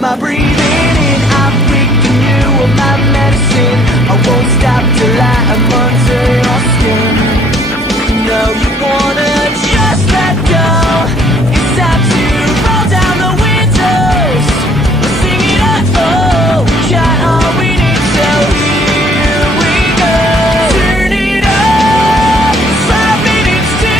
my breathing.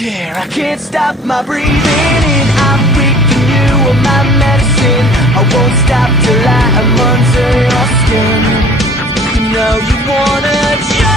care. I can't stop my breathing in. I'm weak, and you are my medicine. I won't stop till I am under your skin. You know you wanna.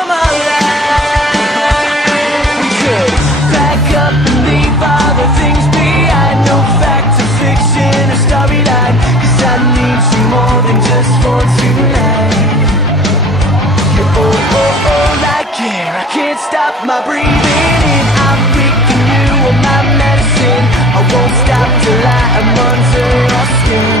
Start breathing in. I'm picking you on my medicine. I won't stop till I am under your skin.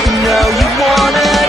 You know you wanna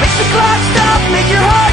Make the clock stop, make your heart